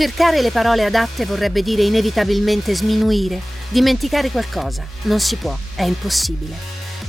Cercare le parole adatte vorrebbe dire inevitabilmente sminuire, dimenticare qualcosa. Non si può, è impossibile.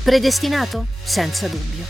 Predestinato? Senza dubbio.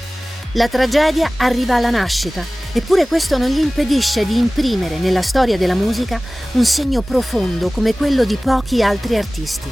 La tragedia arriva alla nascita, eppure questo non gli impedisce di imprimere nella storia della musica un segno profondo come quello di pochi altri artisti.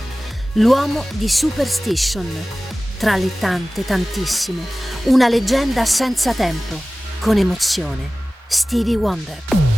L'uomo di Superstition. Tra le tante, tantissime. Una leggenda senza tempo, con emozione. Stevie Wonder.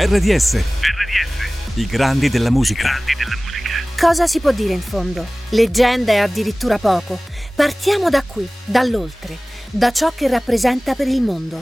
RDS. RDS. I grandi della musica. Grandi della musica. Cosa si può dire in fondo? Leggenda è addirittura poco. Partiamo da qui, dall'oltre da ciò che rappresenta per il mondo.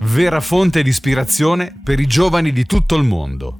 Vera fonte di ispirazione per i giovani di tutto il mondo,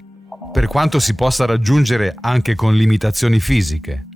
per quanto si possa raggiungere anche con limitazioni fisiche.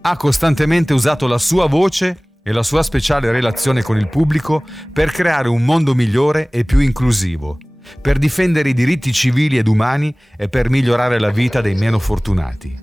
Ha costantemente usato la sua voce e la sua speciale relazione con il pubblico per creare un mondo migliore e più inclusivo, per difendere i diritti civili ed umani e per migliorare la vita dei meno fortunati.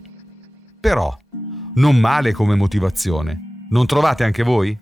Però, non male come motivazione, non trovate anche voi?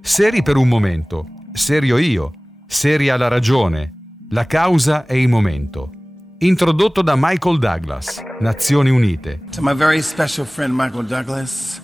Seri per un momento, serio io, seria la ragione, la causa e il momento. Introdotto da Michael Douglas, Nazioni Unite. To my very special friend Michael Douglas,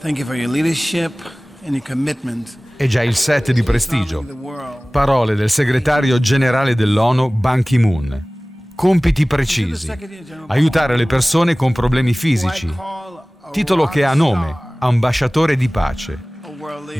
thank you for your leadership and your commitment. È già il set di prestigio. Parole del segretario generale dell'ONU Ban Ki-moon. Compiti precisi. Aiutare le persone con problemi fisici. Titolo che ha nome, ambasciatore di pace.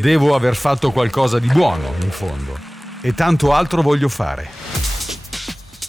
Devo aver fatto qualcosa di buono, in fondo. E tanto altro voglio fare.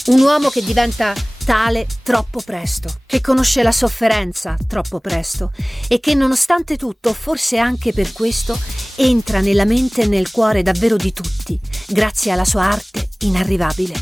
Un uomo che diventa tale troppo presto, che conosce la sofferenza troppo presto e che nonostante tutto, forse anche per questo, entra nella mente e nel cuore davvero di tutti, grazie alla sua arte inarrivabile.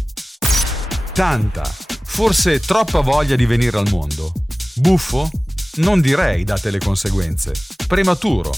Tanta, forse troppa voglia di venire al mondo. Buffo? Non direi, date le conseguenze. Prematuro,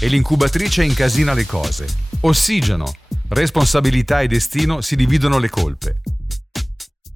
e l'incubatrice incasina le cose. Ossigeno, responsabilità e destino si dividono le colpe.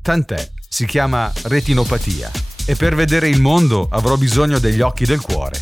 Tant'è, si chiama retinopatia e per vedere il mondo avrò bisogno degli occhi del cuore.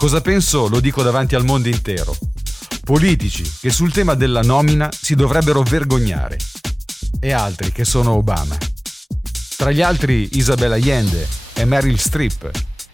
Cosa penso lo dico davanti al mondo intero. Politici che sul tema della nomina si dovrebbero vergognare e altri che sono Obama. Tra gli altri Isabella Allende e Meryl Streep.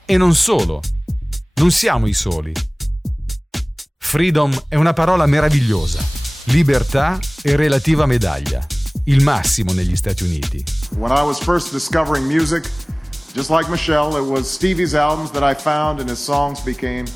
E non solo. Non siamo i soli. Freedom è una parola meravigliosa. Libertà e relativa medaglia. Il massimo negli Stati Uniti. When I was first discovering music, just like Michelle, it was Stevie's albums that I found and his songs became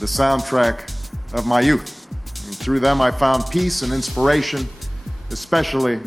the soundtrack of my youth. And through them I found peace and inspiration, especially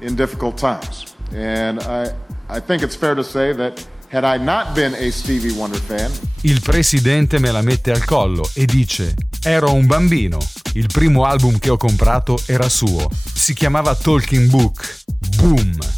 in difficult times. And I, I think it's fair to say that had I not been a Stevie Wonder fan, il presidente me la mette al collo e dice Ero un bambino. Il primo album che ho comprato era suo. Si chiamava Talking Book. Boom!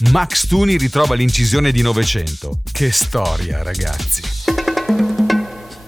Max Tooney ritrova l'incisione di Novecento. Che storia, ragazzi.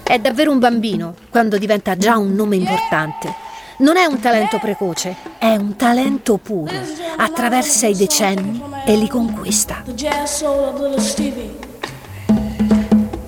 È davvero un bambino quando diventa già un nome importante. Non è un talento precoce, è un talento puro. Attraversa i decenni e li conquista.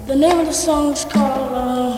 The name of the song is called uh,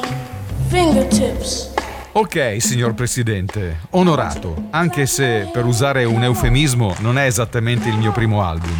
Fingertips. Ok, signor Presidente, onorato, anche se per usare un eufemismo non è esattamente il mio primo album.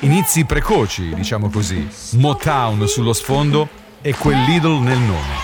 Inizi precoci, diciamo così, Motown sullo sfondo e quel Lidl nel nome.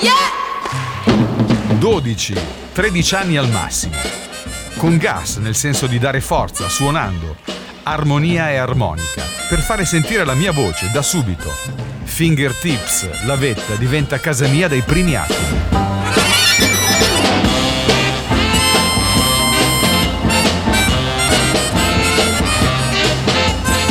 Yeah! 12, 13 anni al massimo. Con gas, nel senso di dare forza, suonando, armonia e armonica, per fare sentire la mia voce da subito, Fingertips, la vetta, diventa casa mia dai primi attimi.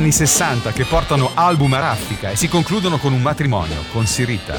Anni 60 che portano album a raffica e si concludono con un matrimonio con Sirita,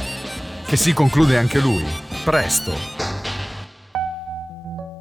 che si conclude anche lui, presto,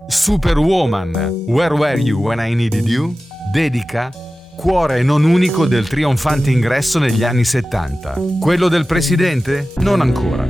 Superwoman, Where Were You When I Needed You? Dedica cuore non unico del trionfante ingresso negli anni 70. Quello del presidente? Non ancora.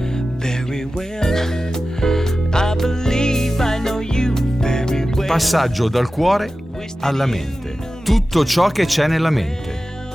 Passaggio dal cuore alla mente. Tutto ciò che c'è nella mente.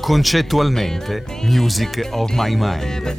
Concettualmente, Music of My Mind.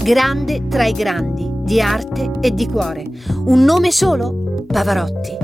grande tra i grandi, di arte e di cuore. Un nome solo? Pavarotti.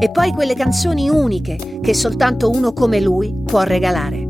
E poi quelle canzoni uniche che soltanto uno come lui può regalare.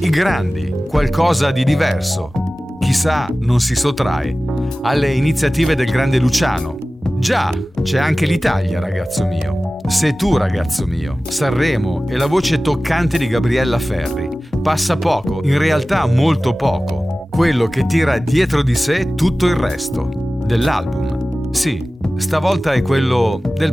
I grandi, qualcosa di diverso. Chissà non si sottrae alle iniziative del grande Luciano. Già, c'è anche l'Italia, ragazzo mio. Se tu, ragazzo mio, Sanremo e la voce toccante di Gabriella Ferri. Passa poco, in realtà molto poco. Quello che tira dietro di sé tutto il resto dell'album. Sì, stavolta è quello del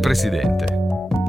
presidente.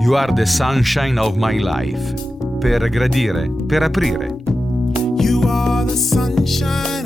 You are the sunshine of my life. Per gradire, per aprire. You are the sunshine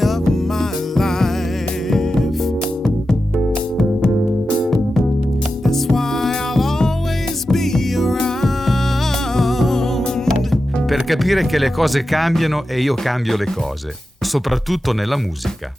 Per capire che le cose cambiano e io cambio le cose, soprattutto nella musica.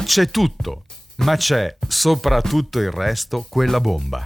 C'è tutto ma c'è soprattutto il resto, quella bomba.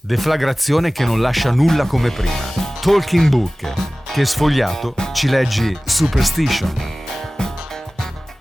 Deflagrazione che non lascia nulla come prima. Talking Book, che sfogliato ci leggi Superstition.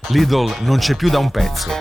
Lidl non c'è più da un pezzo.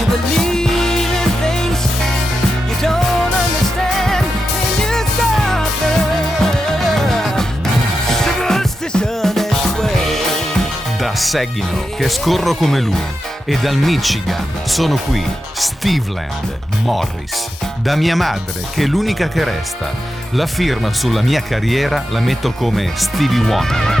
Seghino, che scorro come lui. E dal Michigan sono qui, Steveland Morris. Da mia madre, che è l'unica che resta. La firma sulla mia carriera la metto come Stevie Wonder.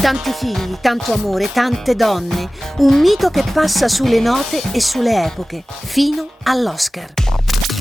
Tanti figli, tanto amore, tante donne, un mito che passa sulle note e sulle epoche, fino all'Oscar.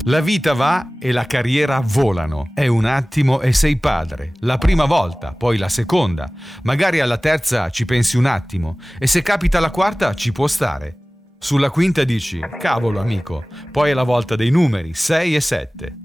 La vita va e la carriera volano. È un attimo e sei padre. La prima volta, poi la seconda. Magari alla terza ci pensi un attimo. E se capita la quarta ci può stare. Sulla quinta dici, cavolo amico, poi è la volta dei numeri, 6 e 7.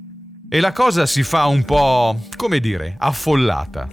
E la cosa si fa un po', come dire, affollata.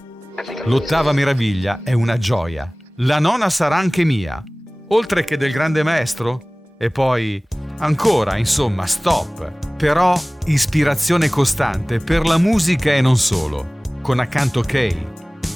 L'ottava meraviglia è una gioia. La nona sarà anche mia. Oltre che del grande maestro? E poi, ancora, insomma, stop. Però ispirazione costante per la musica e non solo, con accanto Kay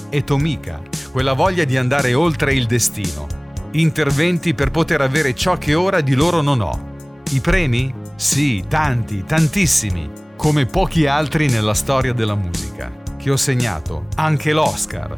e Tomika, quella voglia di andare oltre il destino. Interventi per poter avere ciò che ora di loro non ho. I premi? Sì, tanti, tantissimi, come pochi altri nella storia della musica, che ho segnato, anche l'Oscar.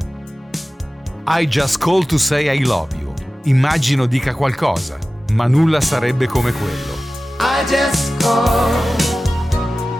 I just call to say I love you. Immagino dica qualcosa, ma nulla sarebbe come quello. I just call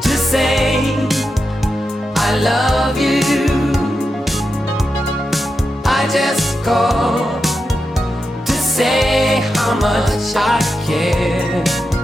to say I love you. I just call to say how much I care.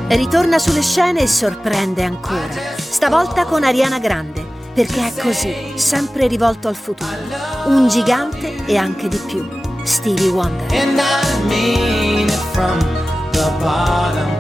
Ritorna sulle scene e sorprende ancora, stavolta con Ariana Grande, perché è così, sempre rivolto al futuro, un gigante e anche di più, Stevie Wonder. The bottom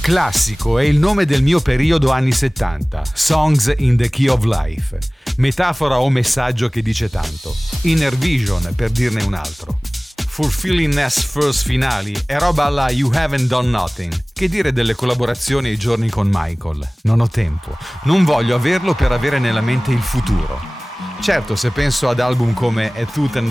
Classico è il nome del mio periodo anni 70, Songs in the Key of Life, metafora o messaggio che dice tanto. Inner Vision, per dirne un altro. Fulfillingness First Finali è roba alla You Haven't Done Nothing. Che dire delle collaborazioni ai giorni con Michael? Non ho tempo. Non voglio averlo per avere nella mente il futuro. Certo, se penso ad album come A Tooth and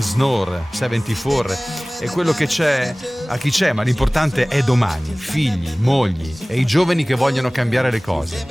Snore, 74, e quello che c'è a chi c'è, ma l'importante è domani, figli, mogli e i giovani che vogliono cambiare le cose.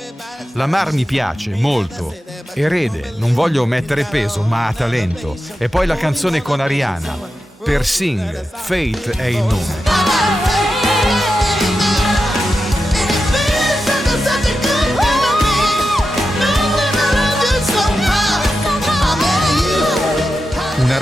La Mar mi piace molto, erede, non voglio mettere peso, ma ha talento. E poi la canzone con Ariana, per Sing, Fate è il nome.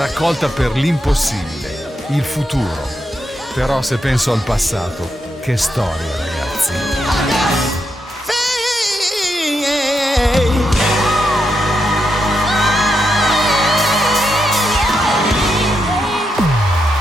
Raccolta per l'impossibile, il futuro. Però se penso al passato, che storia ragazzi.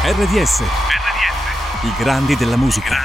RDS. RDS. I grandi della musica.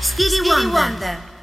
Stevie Wonder.